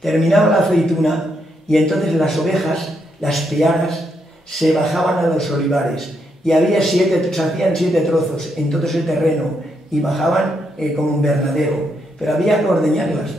Terminaba la aceituna y entonces las ovejas, las piaras, se bajaban a los olivares y había siete, se hacían siete trozos en todo ese terreno y bajaban eh, como un verdadero, pero había que ordeñarlas.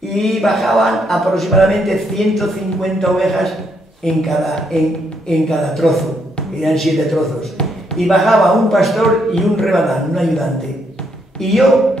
Y bajaban aproximadamente 150 ovejas en cada, en, en cada trozo, eran siete trozos. Y bajaba un pastor y un rebadán, un ayudante. Y yo,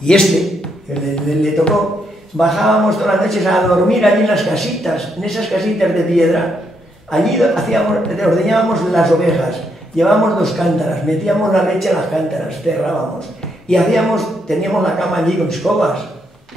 y este, le tocó, bajábamos todas las noches a dormir allí en las casitas, en esas casitas de piedra. Allí hacíamos, ordeñábamos las ovejas, llevábamos dos cántaras, metíamos la leche a las cántaras, cerrábamos. Y hacíamos, teníamos la cama allí con escobas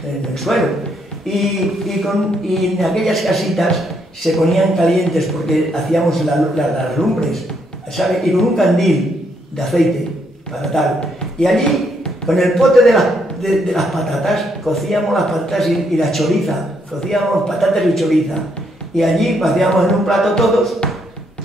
en el suelo. Y, y, con, y en aquellas casitas se ponían calientes porque hacíamos la, la, las lumbres, ¿sabe? Y con un candil de aceite para tal. Y allí, con el pote de la de, las patatas, cocíamos las patatas y, y, la choriza, cocíamos patatas y choriza. Y allí hacíamos en un plato todos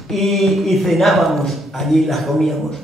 y, y cenábamos, allí las comíamos.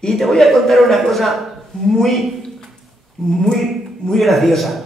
Y te voy a contar una cosa muy, muy, muy graciosa.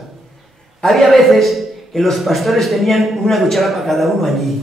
Había veces que los pastores tenían una cuchara para cada uno allí.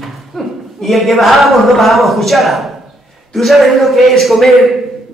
Y el que bajábamos no bajábamos cuchara. ¿Tú sabes lo que es comer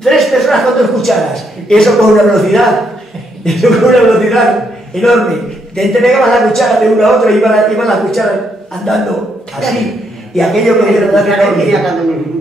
tres personas con dos cucharas? Eso con una velocidad, eso con una velocidad enorme. Te entregabas la cuchara de uno a otro y iban la, iba la cuchara andando así. Y aquello que era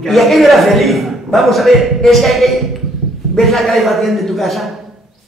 Y aquello era feliz. Vamos a ver, es que ¿ves la calefacción de tu casa?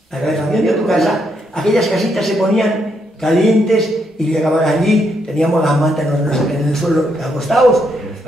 La calefacción de tu casa, aquellas casitas se ponían calientes y llegaban allí, teníamos las mantas en el suelo acostados.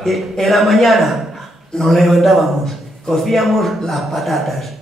Y en la mañana nos levantábamos, cocíamos las patatas,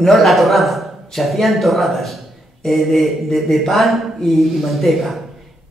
no la torrada, se hacían torradas eh, de, de, pan y, manteca.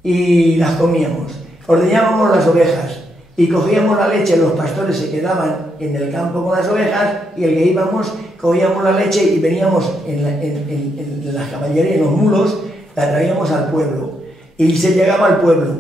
Y las comíamos. Ordeñábamos las ovejas y cogíamos la leche, los pastores se quedaban en el campo con las ovejas y el que íbamos cogíamos la leche y veníamos en, la, en, en, las caballerías, en los mulos, la traíamos al pueblo. Y se llegaba al pueblo.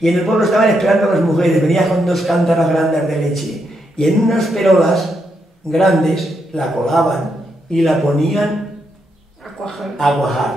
Y en el pueblo estaban esperando las mujeres, venían con dos cántaras grandes de leche. Y en unas perolas grandes la colaban y la ponían a cuajar.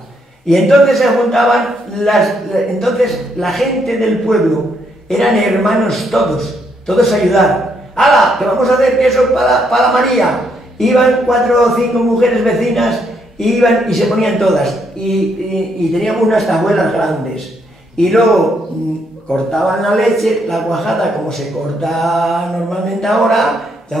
Y entonces se juntaban, las, entonces la gente del pueblo eran hermanos todos, todos a ayudar. ¡Hala! Que vamos a hacer queso para, para María. Iban cuatro o cinco mujeres vecinas iban y se ponían todas. Y, y, teníamos unas tabuelas grandes. Y luego mmm, cortaban la leche, la cuajada como se corta normalmente ahora, la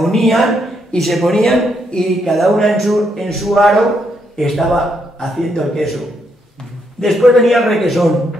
unían y se ponían y cada una en su, en su aro estaba haciendo el queso. Después venía el requesón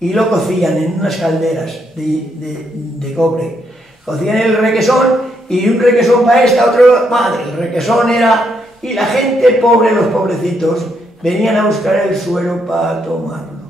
y lo cocían en unas calderas de, de, cobre. Cocían el requesón y un requesón para esta, otro madre. El requesón era y la gente pobre, los pobrecitos, venían a buscar el suelo para tomarlo.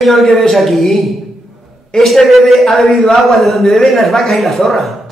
Señor que ves aquí, este bebé ha bebido agua de donde beben las vacas y la zorra.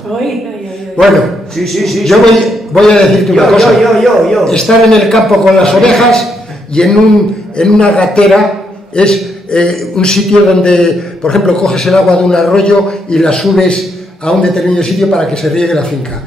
Bueno, Sí, sí, sí. yo voy, voy a decirte una cosa. yo, yo. Estar en el campo con las ovejas y en, un, en una gatera es eh, un sitio donde, por ejemplo, coges el agua de un arroyo y la subes a un determinado sitio para que se riegue la finca.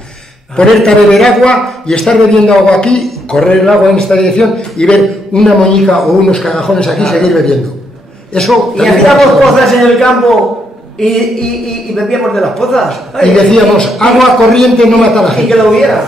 Ponerte a beber agua y estar bebiendo agua aquí, correr el agua en esta dirección y ver una moñica o unos cagajones aquí y seguir bebiendo. Eso Y hacíamos pozas en el campo y, y, y, y bebíamos de las pozas. Y decíamos, agua corriente no mata a la Y que gente. lo hubiera.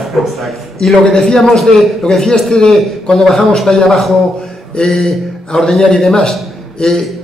Y lo que decíamos de, lo que decía este de cuando bajamos para allá abajo eh, a ordeñar y demás, eh,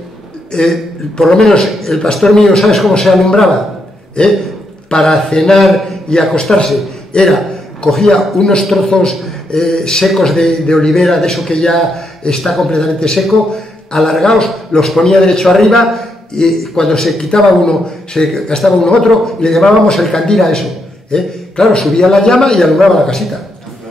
eh, por lo menos el pastor mío, ¿sabes cómo se alumbraba? ¿Eh? Para cenar y acostarse. Era, cogía unos trozos eh, secos de, de olivera, de eso que ya está completamente seco, alargados, los ponía derecho arriba y cuando se quitaba uno, se gastaba uno otro y le llamábamos el candil a eso. ¿eh? Claro, subía la llama y alumbraba la casita.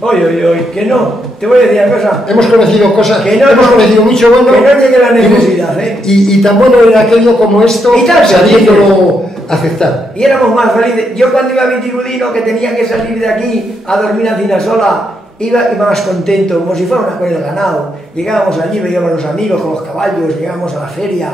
Oye, oye, oye, que no. Te voy a decir una cosa. Hemos conocido cosas, Que no- hemos conocido mucho bueno. que no llegue la necesidad, ¿eh? Y, y tan bueno era aquello como esto, Y sabiéndolo aceptar. Y éramos más felices. Yo cuando iba a Vitigudino, que tenía que salir de aquí a dormir a Cinasola, iba, iba más contento, como si fuera una con el ganado. Llegábamos allí, veíamos a los amigos con los caballos, llegábamos a la feria,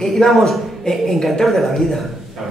íbamos eh, encantados de la vida. Claro.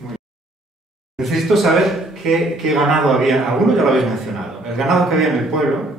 Muy bien. Necesito saber qué, qué ganado había. Alguno ya lo habéis mencionado. El ganado que había en el pueblo,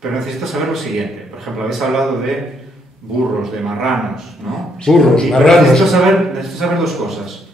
Pero necesito saber lo siguiente. Por ejemplo, habéis hablado de burros, de marranos, ¿no? Burros, Y- marranos. Necesito saber, necesito saber dos cosas.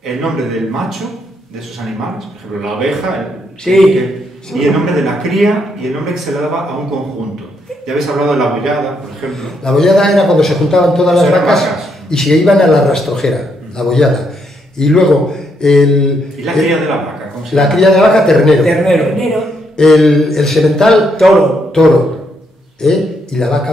El nombre del macho de esos animales, por ejemplo, la oveja, el- Sí. que- y el nombre de la cría y el nombre que se le daba a un conjunto. Ya habéis hablado de la bollada, por ejemplo. La bollada era cuando se juntaban todas las vacas vacas. y se iban a la rastrojera, la bollada. Y luego el, ¿Y la el- cría de la vaca? ¿Cómo se la cría de vaca ternero, Ternero. Enero. el, el semental Toro. toro, ¿eh? y la vaca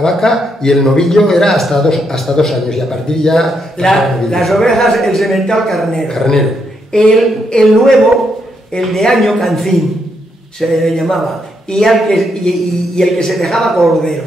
vaca y el novillo era hasta dos, hasta dos años y a partir ya La- las ovejas, el semental carnero. carnero. El, el nuevo, el de año cancín, se le llamaba. Y, al que, y, y- y el que se dejaba cordero.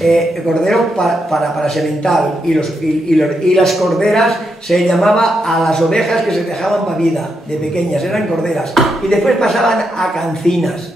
Eh, cordero pa- para, para semental. Y, los, y, y los- y las corderas se llamaba a las ovejas que se dejaban para vida, de pequeñas, eran corderas. Y después pasaban a cancinas.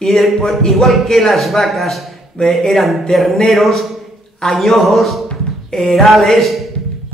Y después, igual que las vacas eh, eran terneros, añojos, herales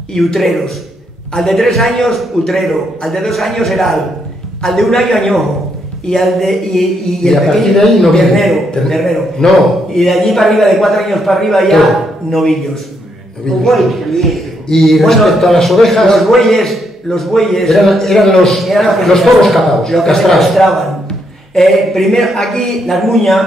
y utreros. Al de tres años, utrero. Al de dos años, heral. Al de un año, añojo. Y al de y, y Y el pequeño, ahí, ternero, Terne- ternero. No. Y de allí para arriba, de cuatro años para arriba, ya novillos. Novillos. Bueno, también. Y Bueno, respecto a las ovejas, Los bueyes, los bueyes Eran- eran los- eran los se toros capados, los que se castraban. Eh, primero, aquí las muñas,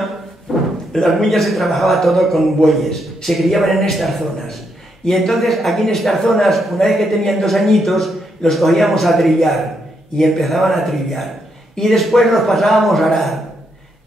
las muñas se trabajaba todo con bueyes, se criaban en estas zonas. Y entonces aquí en estas zonas, una vez que tenían dos añitos, los cogíamos a trillar y empezaban a trillar. Y después los pasábamos a arar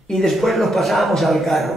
y después los pasábamos al carro.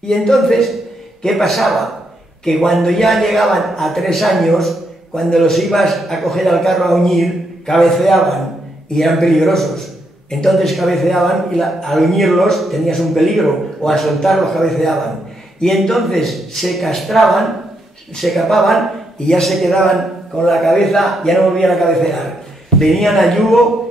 Y entonces, ¿qué pasaba? Que cuando ya llegaban a tres años, cuando los ibas a coger al carro a uñir, cabeceaban y eran peligrosos. Entonces cabeceaban y la- al uñirlos tenías un peligro, o al soltarlos cabeceaban. Y entonces se castraban, se capaban y ya se quedaban con la cabeza, ya no volvían a cabecear. Venían a yugo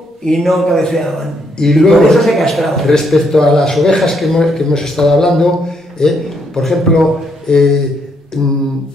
y no cabeceaban. Y luego, por eso se castraban. respecto a las ovejas que hemos, que hemos estado hablando, eh, por ejemplo, eh, mm,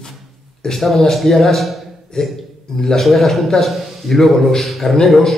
estaban las piaras, eh, las ovejas juntas, y luego los carneros,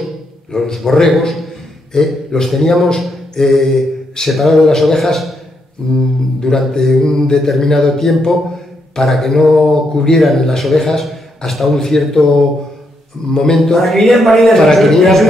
los borregos, los teníamos separados de las ovejas mm, durante un determinado tiempo para que no cubrieran las ovejas hasta un cierto momento Para que vinieran paridas para que vinieran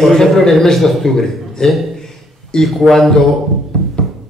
por ejemplo, en el mes de octubre. ¿eh? Y cuando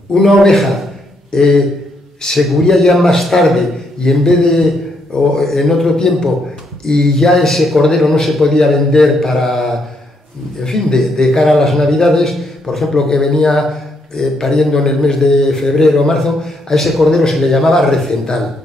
una oveja eh, se cubría ya más tarde y en vez de o en otro tiempo y ya ese cordero no se podía vender para, en fin, de, de cara a las navidades, por ejemplo, que venía eh, pariendo en el mes de febrero o marzo, a ese cordero se le llamaba recental.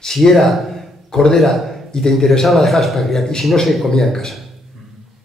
Si era cordera y te interesaba, la dejabas para criar, y si no, se comía en casa.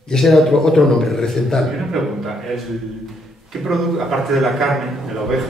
Y ese era otro, otro nombre, Y recental. una pregunta, es el- ¿qué producto, aparte de la carne, de la oveja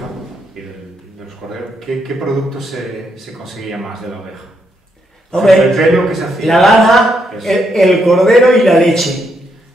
y del- de los corderos, ¿qué, qué producto se, se conseguía más de la oveja? Hombre, el pelo que se hacía. La lana, el, el cordero y la leche.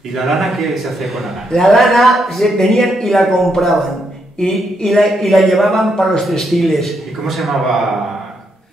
¿Y la lana qué se hacía con la lana? La lana se venían y la compraban y, y la, y la llevaban para los textiles. ¿Y cómo se llamaba?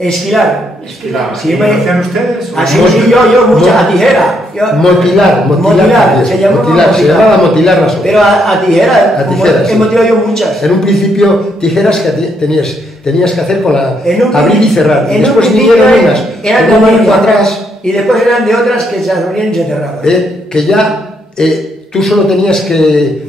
Esquilar. Esquilar. Sí, ¿Y me- lo hacían ustedes? Así no? sí, yo, yo, mucha a tijera. Yo- Motilar, motilar, Motilar, se llamaba motilar, se motilar. llamaba motilar las ovejas. Pero a, a tijera, A tijera, he sí. motivado yo muchas. En un principio, tijeras que tenías, tenías que hacer con la un abrir y cerrar. Y en un después principio vinieron eran- unas eran con un de marco media, atrás Y después eran de otras que se abrían y se cerraban. eh, que ya eh, tú solo tenías que,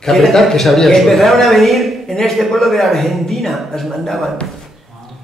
que apretar que se abrían Que empezaron a venir en este pueblo de Argentina, las mandaban.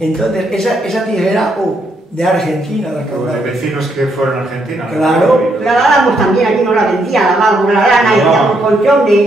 Entonces, esa, esa tijera, oh, de Argentina la de vecinos que fueron a Argentina. Claro. La lavamos también, aquí no la vendía, lavábamos la lana y No. hacíamos colchones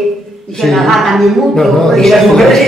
y se Sí. lavaba también mucho. No, no, Y las mujeres a que-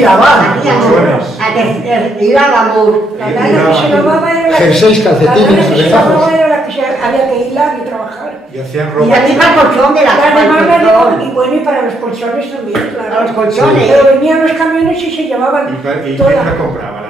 hilábamos. La Y lana que se lavaba era la que se lavaba era la que se había que hilar y trabajar. Y hacían Y ropa. la misma colchón de la Y cama, y bueno, y para los colchones también, claro. Para los colchones. Pero venían los camiones y se llevaban ¿Y, y toda. quién la compraba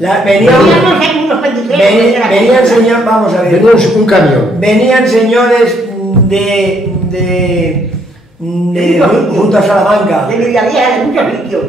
la Venían señor, vamos a ver, Venía un, un camión. venían señores de, de, de, junto a Salamanca. De Villavieja, de muchos sitios.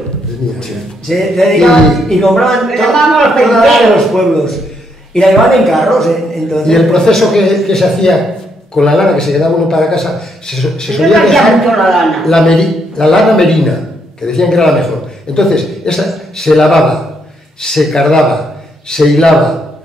Se dedicaban y, compraban Le to- llamábamos los toda la de penderos. los pueblos. Y la llevaban en carros, eh, entonces. Y el proceso que, que se hacía con la lana que se quedaba uno para casa, se, se solía dejar la lana. la, meri- la lana merina, que decían que era la mejor. Entonces, esa se lavaba, se cardaba, se hilaba,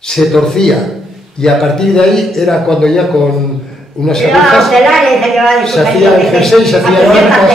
se torcía, y a partir de ahí era cuando ya con unas agujas se hacía el jersey, se hacía mantas,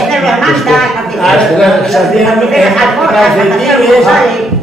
se hacían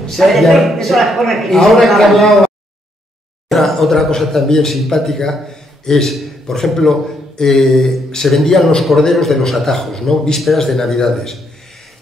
calcetines, Ahora cambiado. Otra, cosa también simpática es, por ejemplo, eh, se vendían los corderos de los atajos, ¿no? Vísperas de Navidades.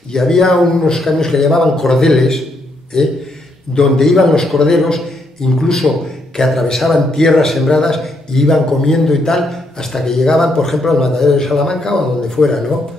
Y había unos camiones que llamaban cordeles, ¿eh? donde iban los corderos, incluso que atravesaban tierras sembradas y iban comiendo y tal, hasta que llegaban, por ejemplo, al matadero de Salamanca o a donde fuera, ¿no?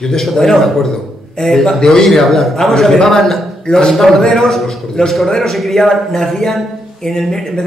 Yo de eso también Bueno, me acuerdo. eh, de, de oír hablar. Vamos Los a ver, llevaban los corderos, los corderos. los corderos se criaban, nacían en, el,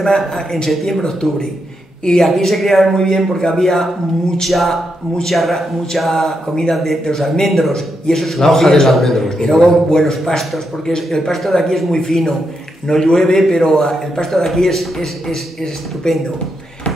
en septiembre, octubre. Y aquí se criaban muy bien porque había mucha, mucha, mucha comida de, de los almendros. Y eso es La hoja del pienso. almendro, Y luego bueno. buenos pastos, porque es- el pasto de aquí es muy fino. No llueve, pero ah, el pasto de aquí es, es, es- es estupendo.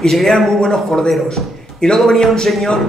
Y se criaban muy buenos corderos. Y luego venía un señor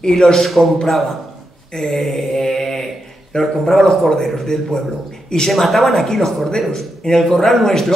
y los compraba. Eh, los compraba los corderos del pueblo. Y se mataban aquí los corderos. En el corral nuestro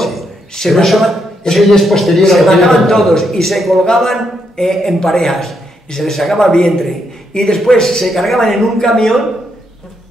se mataban. Eso ya es posterior a Se mataban todos y se colgaban eh, en parejas. Y se les sacaba el vientre. Y después se cargaban en un camión,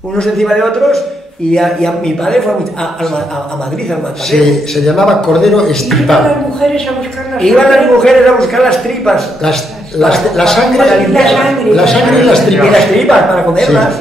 unos encima de otros. Y a, y a- mi padre fue a, a- a- a Madrid al matadero. se, se llamaba cordero Iban estripado. las mujeres a buscar las Iban las mujeres a buscar las tripas. Las, las- la sangre, La sangre. la sangre y las Y tripas. las tripas para comerlas. Las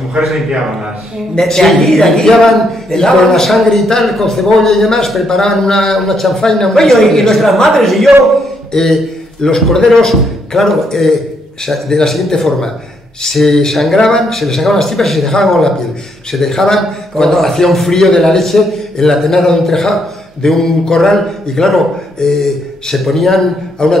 mujeres limpiaban las... De, de Sí, aquí, de aquí. limpiaban de y lava. con la sangre y tal, con cebolla y demás, preparaban una, una chanfaina. unas Coño, y, y nuestras madres y yo. Eh, los corderos, claro, eh, de la siguiente forma. Se sangraban, se les sacaban las tripas y se dejaban con la piel. Se dejaban cuando Correcto. hacía un frío de la leche en la tenada de un tejado, de un corral, y claro, eh, se ponían a una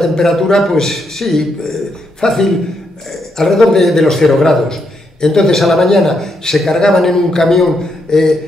temperatura, pues sí, eh, fácil, eh, alrededor de, de los cero grados. Entonces a la mañana se cargaban en un camión, eh,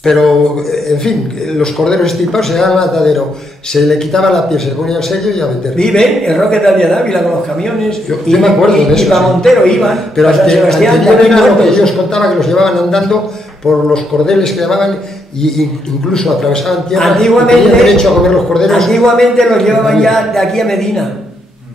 pero eh, en fin, los corderos estripados se llevaban al matadero, se le quitaba la piel, se le ponía el sello y a vender. Viven el Roque de Dávila con los camiones. Yo- y, yo me acuerdo y, de eso, Y para sí. Montero iban. Pero a San ante- Sebastián, anterior de aquí era lo que muertos. yo os contaba que los llevaban andando por los cordeles que llamaban y, y incluso atravesaban tierra Antiguamente, derecho a comer los corderos. antiguamente los llevaban ya de aquí a Medina,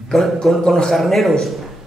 con, con- con los carneros.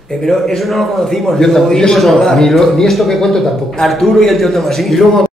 Eh, pero eso no lo conocimos, Yo lo tampoco, oímos eso no, hablar. ni, lo- ni esto que cuento tampoco. Arturo y el tío Tomasín. Y luego